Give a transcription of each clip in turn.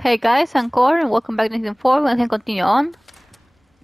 Hey guys, I'm Core and welcome back to season 4. We're gonna continue on.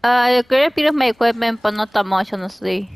Uh, I bit of my equipment, but not that much, honestly.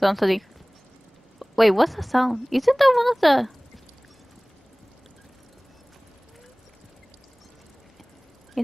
So I'm. Wait, what's the sound? Isn't that one of the...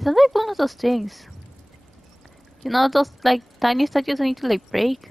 Sounds like one of those things. You know those like tiny statues that need to like break?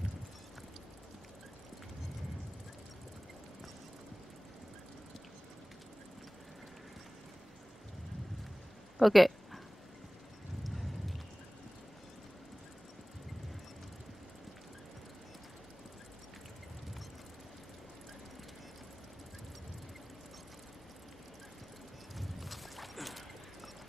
Okay.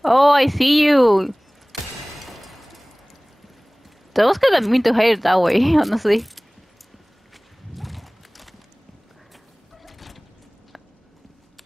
Oh, I see you. That was kind of mean to hide it that way, honestly.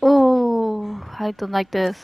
Oh, I don't like this.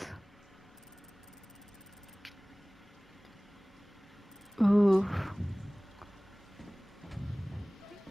Ooh.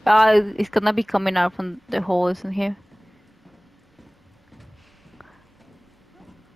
Ah, it's gonna be coming out from the holes in here.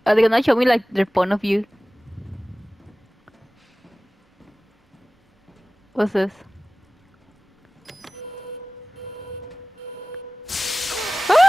Are they gonna show me like their point of view? What's this? Ah!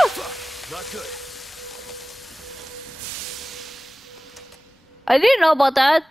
I didn't know about that.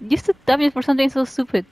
Used to damage for something so stupid.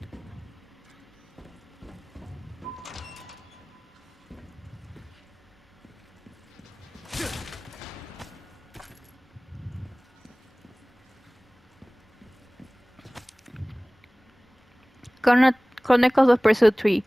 Chron- Chronicles of Pursuit 3.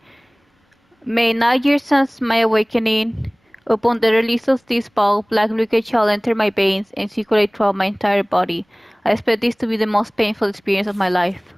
May nine years since my awakening. Upon the release of this ball, black liquid shall enter my veins and circulate throughout my entire body. I expect this to be the most painful experience of my life.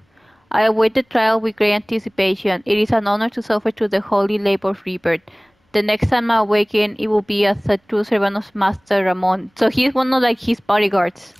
I await the trial with great anticipation. It is an honor to suffer through the holy labor of rebirth. The next time I awaken, it will be as a true servant of Master Ramon. So he's one of like his bodyguards.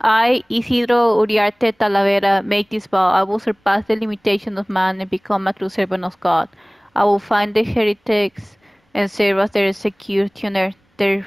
I, Isidro Uriarte Talavera, make this vow. I will surpass the limitation of man and become a true servant of God. I will find the heretics and serve as their executioner, their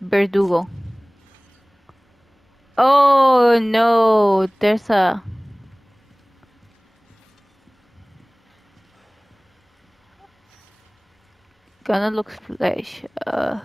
verdugo. Oh no, there's a. Gonna look flesh. Uh.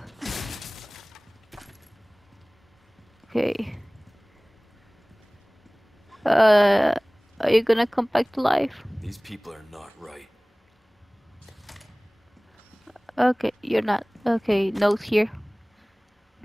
Okay. Uh, are you gonna come back to life? These people are not right. Okay, you're not. Okay, notes here.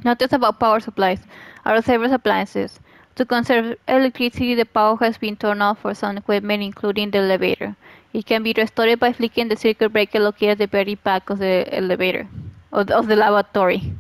Notice about power supplies. Our several appliances. To conserve electricity, the power has been turned off for some equipment, including the elevator. It can be restored by flicking the circuit breaker located at the very back of the elevator, of the, of the laboratory.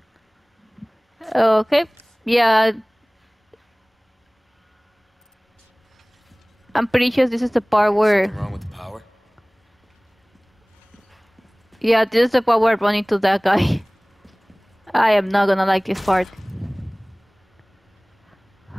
Okay, yeah. I'm pretty sure this is the part where, Something wrong with the power? yeah, this is the part where I run into that guy. I am not gonna like this part.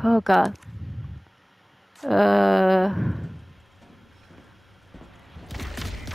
Oh god. Uh.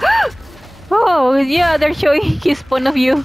oh yeah, they're showing his point of view.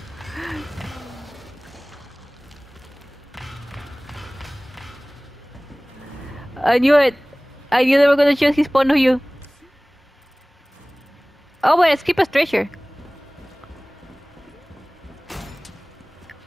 I knew it. I knew they were gonna choose his point of view. Oh wait, let's skip a stretcher.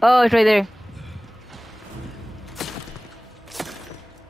Oh, it's right there.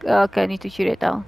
Okay, I need to shoot it down.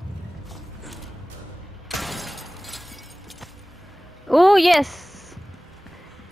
Oh, yes!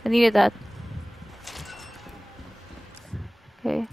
I needed that. Okay.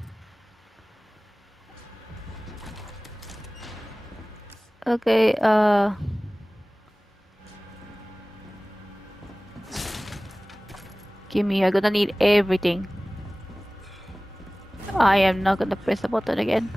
Okay, uh... Give me, I'm gonna need everything. I am not gonna press the button again.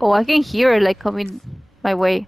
Oh, I can hear it like coming my way.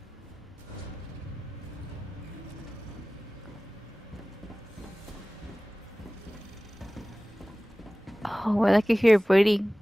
Oh, well, I can hear it breathing.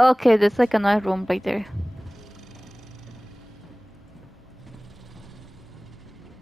Okay, there's like another room right there.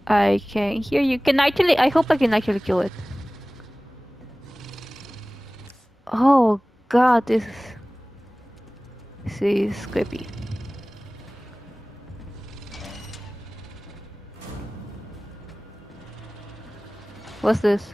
I can hear you. Can I actually? I hope I can actually kill it. Oh God, this this is creepy. What's this?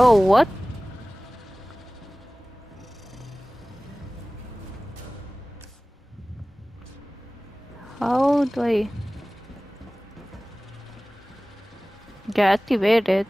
Oh, what? How do I get activated?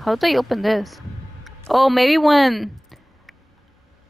How do I open this? Oh, maybe when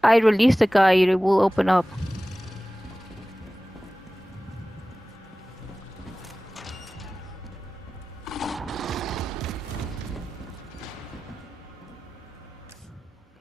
I release the guy, it will open up.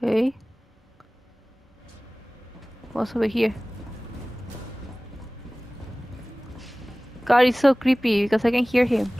Okay. What's over here? God, it's so creepy because I can hear him.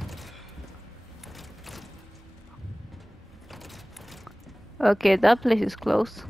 Okay, that place is closed.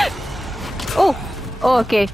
oh! Oh, okay.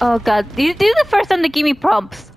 Oh god, this, this is the first time they give me prompts.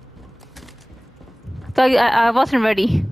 So I, I wasn't ready.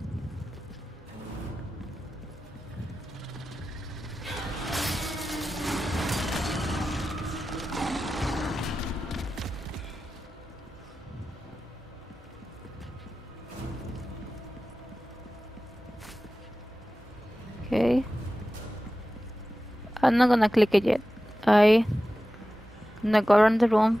I'm not gonna click it yet. I I'm gonna go around the room.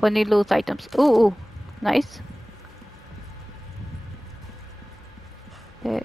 For any loot items. Ooh, ooh. nice. Okay.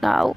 Now.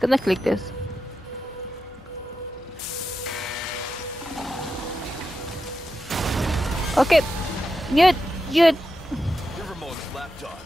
Gonna click this. Okay. Good. Good. Ramon's lapdog.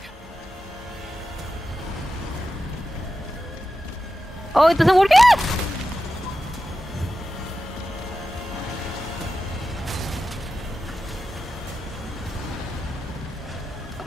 Oh, it doesn't work yet!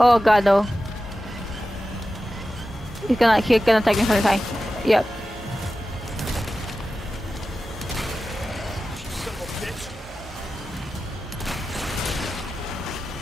Oh god, no. He's gonna, he's gonna attack me from the side. Yep.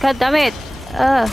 God damn it. Uh,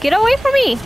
get away from me!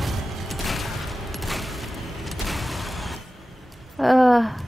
Uh.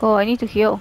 Oh, I need to heal.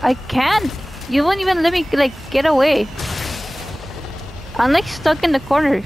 I can't! You won't even let me, like, get away. I'm, like, stuck in the corner.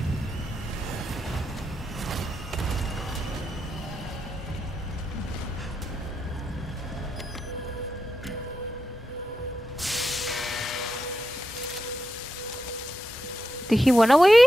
Did he run away?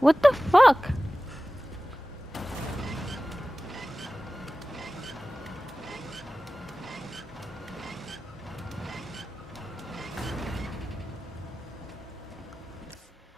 What the fuck?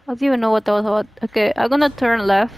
I don't even know what that was about. Okay, I'm gonna turn left.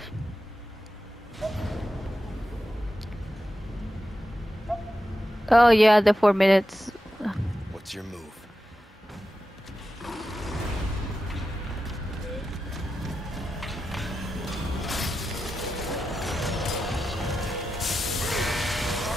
Oh yeah, the four minutes.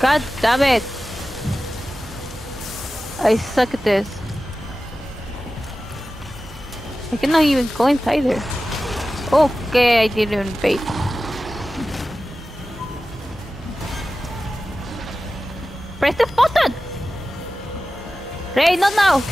God damn it! I suck at this. I cannot even go inside there. Okay, I didn't bait. Press the button! Ray, not now!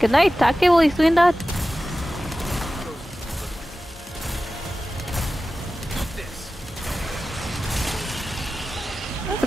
Can I attack him while he's doing that?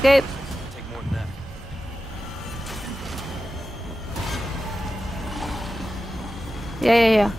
Than that. Yeah, yeah, yeah.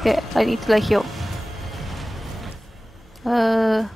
Okay, I need to like heal. Uh.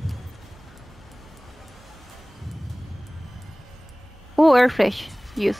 Oh, air fresh. Use.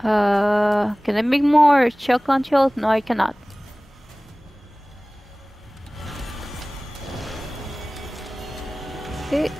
Uh, can I make more shotgun shells? No, I cannot. Fuck.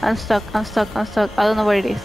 I'm stuck, I'm stuck, I'm stuck. I don't know where it is.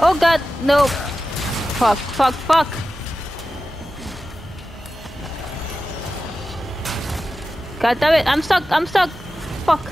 Oh god, no. Fuck, fuck, fuck. God damn it, I'm stuck, I'm stuck. Fuck.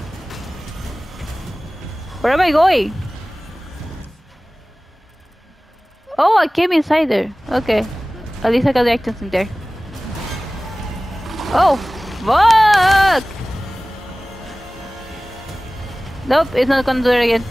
Where am I going? Oh, I came inside there. Okay. At least I got the items in there. Oh, fuck! Nope, it's not gonna do it again.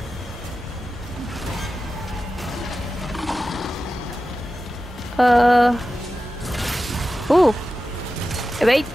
Uh. Ooh. Wait.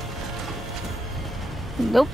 Nope.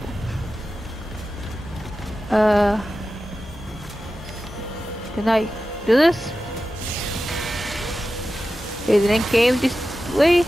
Uh. Can I do this? It didn't came this way.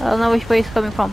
I don't know which way it's coming from.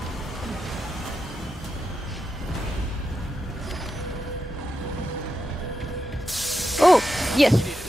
Oh, yes.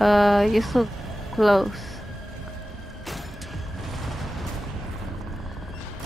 Uh, you're so close.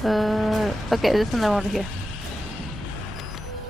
Uh, okay, there's another one here.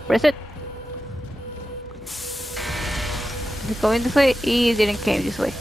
Press it. Is going this way? It didn't came this way.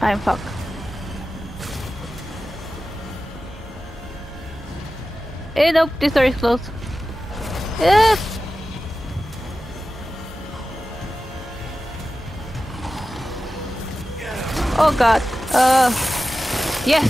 I'm fucked. Eh, nope, this door is closed. Yes! Oh god. Uh. Yes.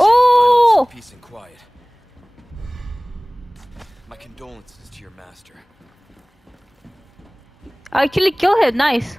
Oh! Peace and quiet. My condolences to your master. I actually killed him. Nice.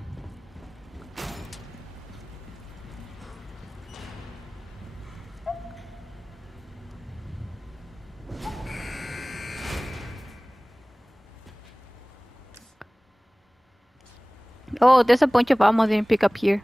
Oh, there's a bunch of ammo I didn't pick up here.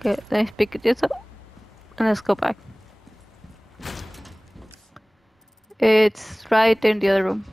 Okay, let's pick this up. And let's go back. It's right in the other room.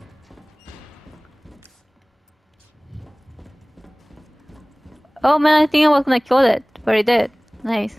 Oh man, I think I was gonna kill it, but I did. Nice.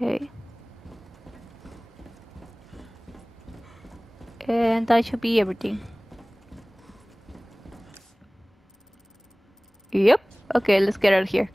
Okay. And that should be everything. Yep. Okay, let's get out of here.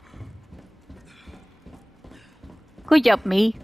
Good job, me.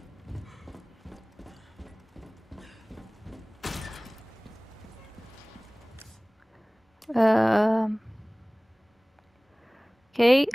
Um. Okay.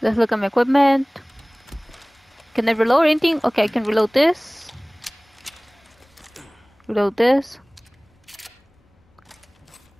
Let's look at my equipment. Can I reload anything? Okay, I can reload this. Reload this.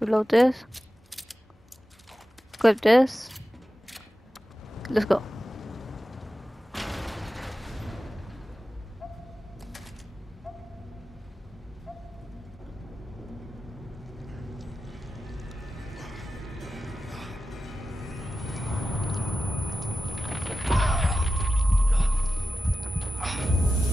Reload this. Equip this. Let's go.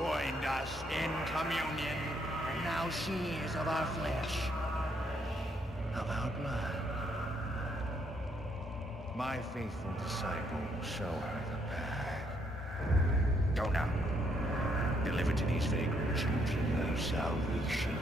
Joined us in communion. And now she is of our flesh, of our blood. My faithful disciple will show her the path. Go now. Deliver to these vagrant children their salvation.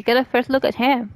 We get a first look at him.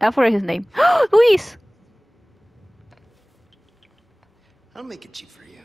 I forgot his name. Luis! I'll make it cheap for you.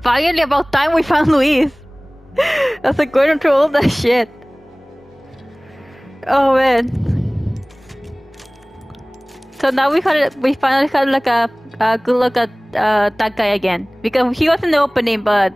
Finally, about time we found Luis. That's like, going through all that shit. Oh man. So now we had we finally had like a, a good look at uh, that guy again because he was in the opening, but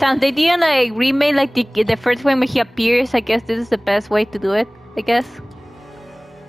since they didn't like remake like the the first one when he appears, I guess this is the best way to do it. I guess.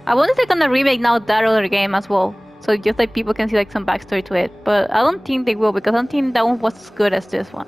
I wonder if they're gonna remake now that other game as well, so just like people can see like some backstory to it. But I don't think they will because I don't think that one was as good as this one.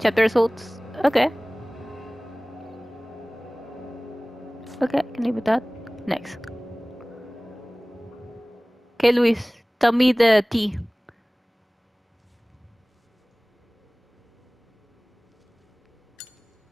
Chapter results. Okay. Okay, can leave with that. Next. Okay, Luis, tell me the T.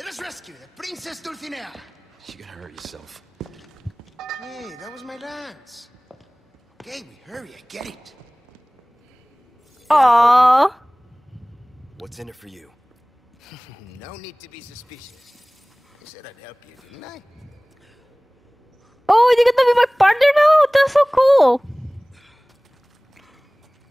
Let us rescue the Princess Dulcinea! You're gonna hurt yourself. Hey, that was my lance. Okay, we hurry, I get it. Aww. What's in it for you? no need to be suspicious. I said I'd help you, didn't I? Oh, you're gonna be my partner now? That's so cool.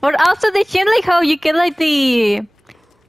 But also they changed like how you get like the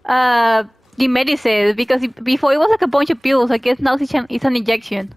uh the medicine because it, before it was like a bunch of pills. I guess now it's an, it's an injection.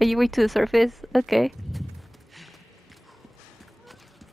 Are you way to the surface? Okay.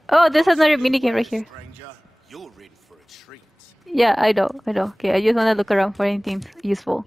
Oh, there's another minigame right here. Stranger, you're in for a treat. Yeah, I know, I know. Okay, I just want to look around for anything useful.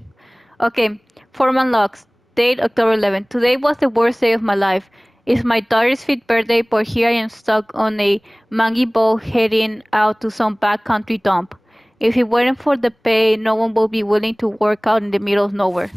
Okay, Foreman Locks. Date October 11th. Today was the worst day of my life. It's my daughter's fifth birthday, but here I am stuck on a mangy boat heading out to some backcountry dump. If it weren't for the pay, no one would be willing to work out in the middle of nowhere.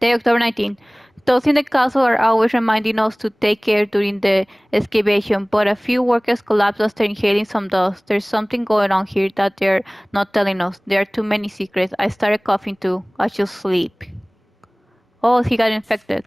Day October 19th. Those in the castle are always reminding us to take care during the excavation, but a few workers collapsed after inhaling some dust. There's something going on here that they're not telling us. There are too many secrets. I started coughing too. I should sleep. Oh, he got infected.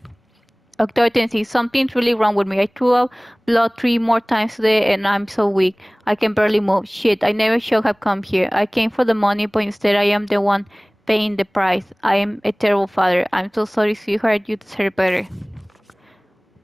October 20. Something's really wrong with me. I threw up blood three more times today and I'm so weak. I can barely move. Shit, I never should have come here. I came for the money, but instead I am the one paying the price. I am a terrible father. I'm so sorry, sweetheart. You deserve better.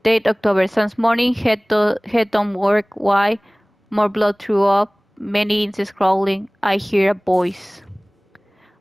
Date October. Since morning, head, do, head don't work. Why? More blood threw up. Many inches crawling. I hear a voice.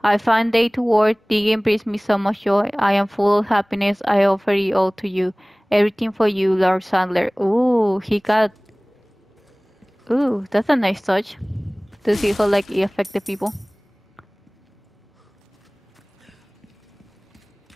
I find day to work. Digging brings me so much joy. I am full of happiness. I offer it all to you. Everything for you, Lord Saddler. Ooh, he got. Ooh, that's a nice touch. To see how like it affected people.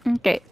Okay.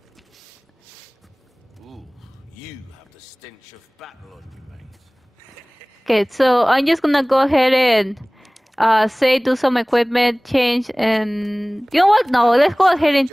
Ooh, you have the stench of battle on you, mate. Okay, so I'm just gonna go ahead and uh, say do some equipment change and you know what? No, let's go ahead and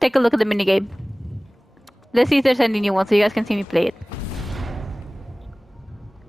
take a look at the minigame. Let's see if there's any new ones so you guys can see me play it.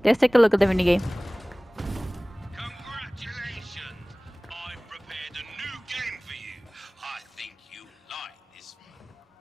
Let's take a look at the minigame. congratulations! I've prepared a new game for you. I think you like.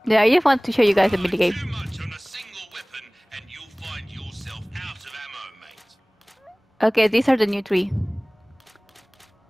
Yeah, I just want to show you guys the minigame. Too much on a single weapon, and you'll find yourself out of ammo, mate. Okay, these are the new three.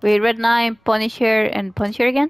With Red Nine, Punisher, and Punisher again?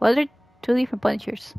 Well, they're two different Punishers.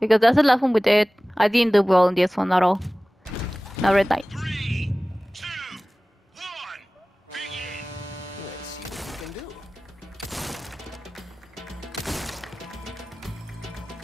Because that's the last one we did. I didn't do well in this one at all. Now Red Nine.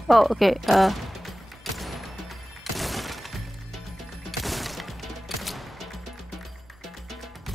What. Oh, okay. Uh.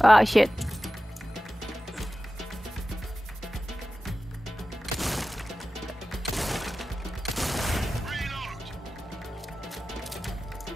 Ah, shit.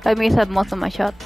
I missed most of my shots.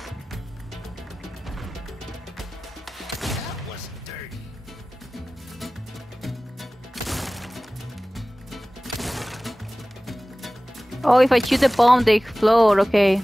Oh, if I shoot the bomb, they explode. Okay.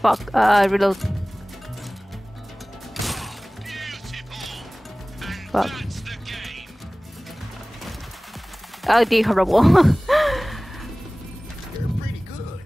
Fuck. Uh, reload. Fuck. Oh, they horrible. You're pretty good.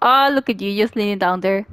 oh, look at you, just leaning down there.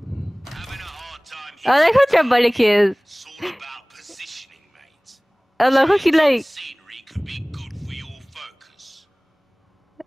Having a hard time I like how dramatic he is. It's all about positioning, mate. I love how he like. Scenery could be good for your focus.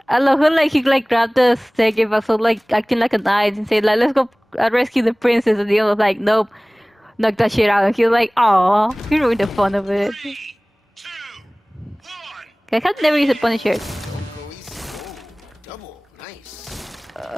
I love how like he like grabbed the stick and was so like acting like a knight and said like let's go uh, rescue the princess and he was like nope, knock that shit out. And he was like aw, he ruined the fun of it. I can't never use a Punisher.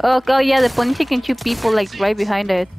Oh. Oh, yeah, the Punisher can shoot people like right behind it.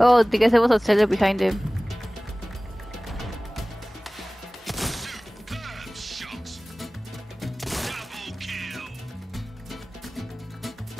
Oh, because there was a seller behind him.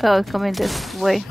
Oh, coming this way.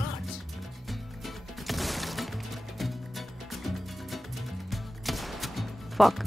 Fuck.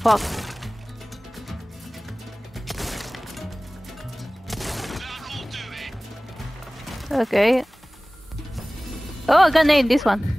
Fuck. Okay. Oh, I got named this one.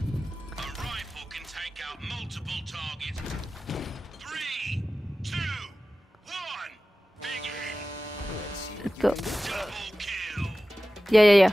Yeah, yeah, yeah.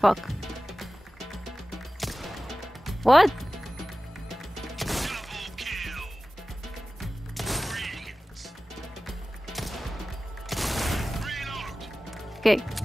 Fuck. What? Okay.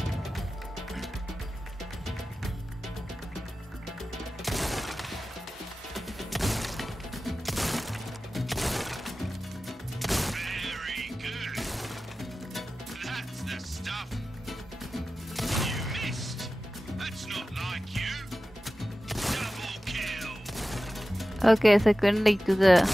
Okay, so I couldn't the.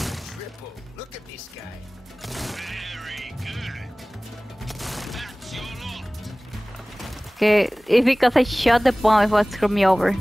Okay, if because I shot the bomb, it would screw me over.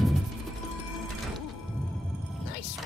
Nice.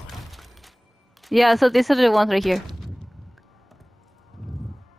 Yeah, so these are the ones right here.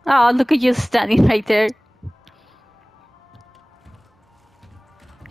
Oh, look at you standing right there.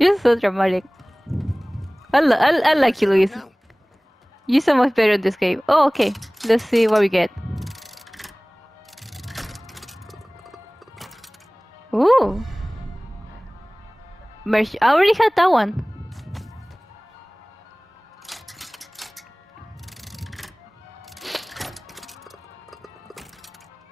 You're so dramatic. I, I, I like you, Luis. You're so much better in this game. Oh, okay. Let's see what we get. Ooh. Merch. I already had that one.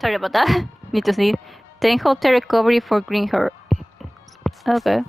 Sorry about that. Need to sneeze. Thank hotel recovery for green her. Okay.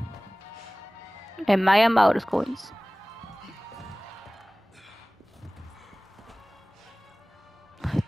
And Maya Maurus coins.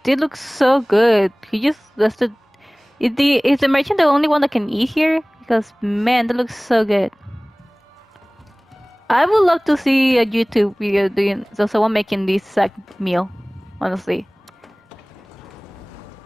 They look so good. He just that's the is the is the merchant the only one that can eat here? Because man, that looks so good. I would love to see a YouTube video doing so someone making this exact meal, honestly.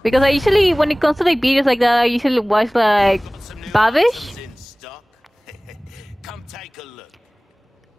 Because I usually when it comes to like videos like that, I usually watch like Babish.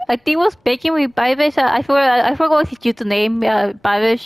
I think was baking with Babish. I, I forgot. I forgot his YouTube name. Uh.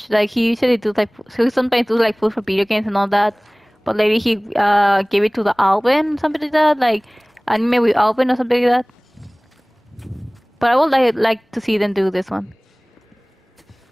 Like he usually do like he sometimes do like food for video games and all that. But lately he uh gave it to the Alvin something like that, like anime with Alvin or something like that. But I would like like to see them do this one.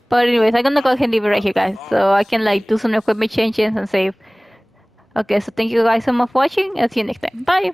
But anyways, I'm gonna go ahead and leave it right here, guys, so I can like do some equipment changes and save. Okay, so thank you guys so much for watching. I'll see you next time. Bye.